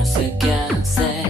no sé qué.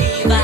Arriba.